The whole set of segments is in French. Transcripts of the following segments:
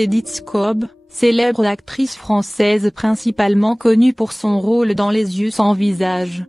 Edith Scob, célèbre actrice française principalement connue pour son rôle dans Les yeux sans visage,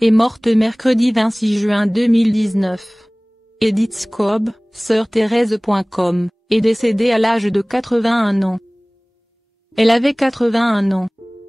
est morte mercredi 26 juin 2019. Edith Scob, sœur Thérèse.com, est décédée à l'âge de 81 ans. Elle avait 81 ans.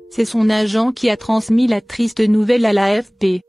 C'est son agent qui a transmis la triste nouvelle à l'AFP.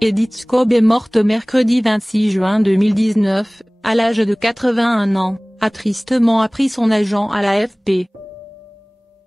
Edith Scob est morte mercredi 26 juin 2019, à l'âge de 81 ans, a tristement appris son agent à l'AFP.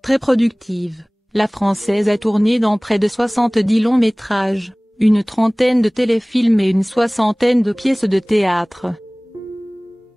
Très productive, la Française a tourné dans près de 70 longs métrages, une trentaine de téléfilms et une soixantaine de pièces de théâtre.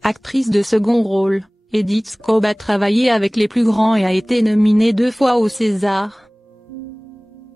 Actrice de second rôle, Edith Scob a travaillé avec les plus grands et a été nominée deux fois au César.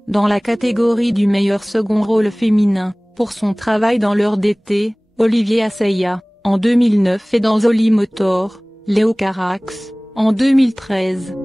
Dans la catégorie du meilleur second rôle féminin, pour son travail dans l'heure d'été, Olivier Assayas, en 2009 et dans Zoli Motor, Léo Carax, en 2013.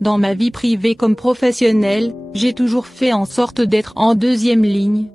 Dans ma vie privée comme professionnelle, j'ai toujours fait en sorte d'être en deuxième ligne.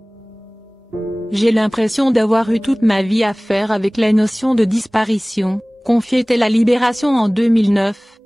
J'ai l'impression d'avoir eu toute ma vie à faire avec la notion de disparition, confiait-elle à Libération en 2009.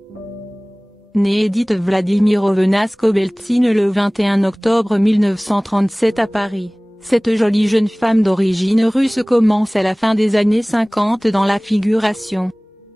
Née Edith Vladimirovna Skobeltsine le 21 octobre 1937 à Paris, cette jolie jeune femme d'origine russe commence à la fin des années 50 dans la figuration.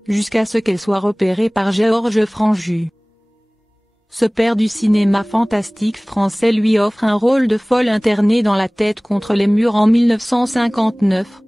Jusqu'à ce qu'elle soit repérée par Georges Franju. Ce père du cinéma fantastique français lui offre un rôle de folle internée dans la tête contre les murs en 1959.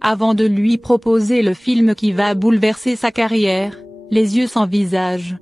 Avant de lui proposer le film qui va bouleverser sa carrière, Les yeux sans visage.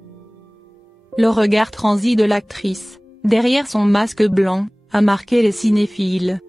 Le regard transi de l'actrice, derrière son masque blanc, a marqué les cinéphiles.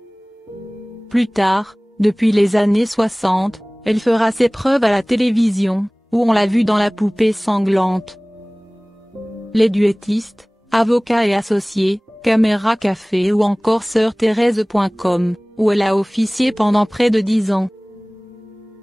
Plus tard, depuis les années 60, elle fera ses preuves à la télévision, où on l'a vue dans La poupée sanglante. Les duettistes, avocats et associés, Caméra Café ou encore Sœur Thérèse.com, où elle a officié pendant près de dix ans.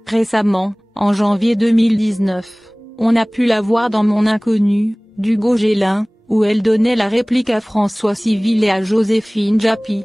Récemment, en janvier 2019, on a pu la voir dans Mon Inconnu, d'Hugo Gélin, où elle donnait la réplique à François Civil et à Joséphine Japy.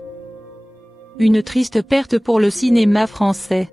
Une triste perte pour le cinéma français.